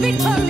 victory.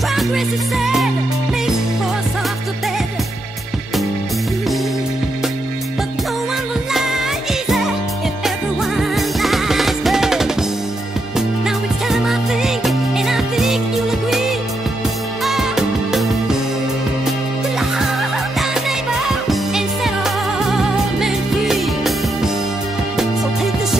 Progress is itself.